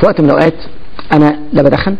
في وقت من الأوقات أنا لا بدخن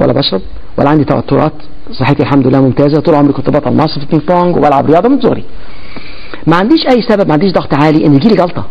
ولا بشرب ولا عندي توترات. صحتي الحمد لله ممتازة. طول عمري كنت بطل مصر في البينج بونج وبلعب رياضة من صغري. ما عنديش أي سبب ما عنديش ضغط عالي إن يجيلي جلطه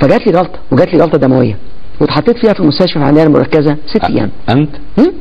فجات لي جلطه وجات لي جلطه دموية واتحطيت فيها في المستشفى في العناية المركزة ست أيام. هم؟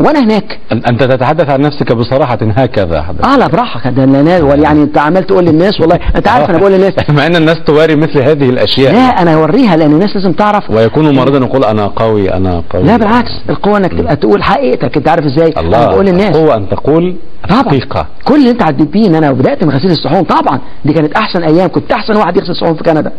وانا هناك. أنت تتحدث عن نفسك بصراحة هكذا. حضرتك آه لا براحه كده الناس ولا يعني أنت عمال تقول للناس والله أنت عارف أنا بقول للناس. مع أن الناس تواري مثل هذه الأشياء. لا أنا أوريها لأن الناس لازم تعرف. ويكون مريضا يقول أنا قوي أنا قوي. لا بالعكس. القوة إنك تبقى تقول حقيقتك. أنت عارف إزاي؟ الله أنا بقول للناس. هو أن تقول طبعا. الحقيقة كل اللي أنت عديت بيه إن أنا بدأت من غسيل الصحون طبعا. دي كانت أحسن أيام. كنت أحسن واحد يغسل صحون في كندا.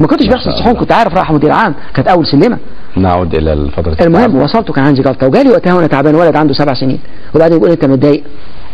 ما كنتش شاء صحون. كنت عارف رايح مدير عام كانت أول سلمة. نعود إلى الفترة المهم وصلت وكان عندي جلطه وجالي وقتها وأنا تعبان ولد عنده سبع سنين. وبعدين يقول أنت متضايق؟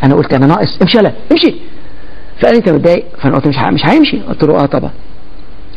أنا قلت أنا ناقص. امشي يلا امشي. فقال لي أنت متضايق؟ فأنا قلت مش مش هيمشي. قلت له آه طبعا.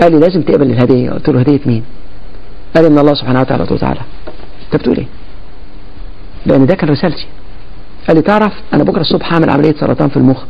قال لي لازم تقبل الهدية. قلت له هدية مين؟ قال لي من الله سبحانه وتعالى قلت له تعالى أنت بتقول إيه؟ لأن ده كان رسالتي. قال لي تعرف أنا بكرة الصبح هعمل عملية سرطان في المخ.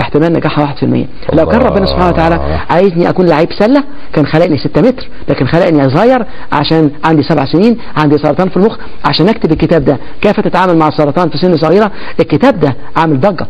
احتمال نجاحها 1% لو كان ربنا سبحانه وتعالى عايزني أكون لعيب سلة كان خلقني 6 متر لكن خلقني صغير عشان عندي سبع سنين عندي سرطان في المخ عشان أكتب الكتاب ده. كيف تتعامل مع السرطان في سن صغيرة؟ الكتاب ده عامل ضجة.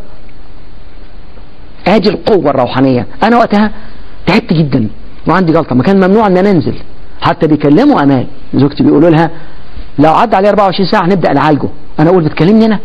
ادي القوة الروحانية. أنا وقتها تعبت جدا وعندي جلطه ما كان ممنوع إن أنا أنزل. حتى بيكلموا أمال. زوجتي بيقولوا لها لو عدى عليه 24 ساعة هنبدأ نعالجه أنا أقول بتكلمني أنا.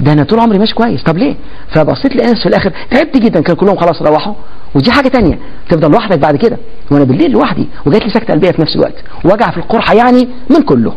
ده أنا طول عمري ماشي كويس. طب ليه؟ فبصيت لانس في الآخر تعبت جدا. كان كلهم خلاص روحوا. ودي حاجة تانية. تفضل لوحدك بعد كده. وأنا بالليل لوحدي. وجات لي سكتة قلبية في نفس الوقت. وجع في القرحة يعني من كله.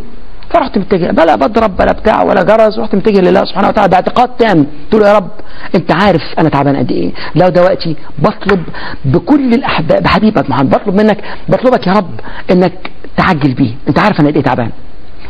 فرحت متجه. بلا بضرب بلا بتاع ولا جرس. رحت متجه لله سبحانه وتعالى باعتقاد تام. قلت له يا رب أنت عارف أنا تعبان قد إيه. لو دلوقتي بطلب بكل الأحباب بحبيبك محمد بطلب منك بطلبك يا رب إنك تعجل بيه. أنت عارف أنا قد إيه تعبان.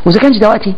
وإذا كانش دلوقتي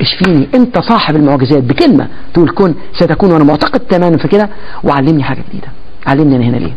اشفيني انت صاحب المعجزات بكلمة تقول كن ستكون وأنا معتقد تماما في كده. وعلمني حاجة جديدة. علمني أنا هنا ليه.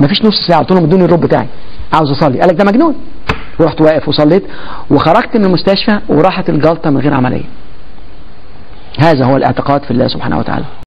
مفيش نص ساعة. قلت لهم ادوني الروب بتاعي. عاوز اصلي. قال لك ده مجنون. ورحت واقف وصليت. وخرجت من المستشفى وراحت الجلطة من غير عملية. هذا هو الاعتقاد في الله سبحانه وتعالى.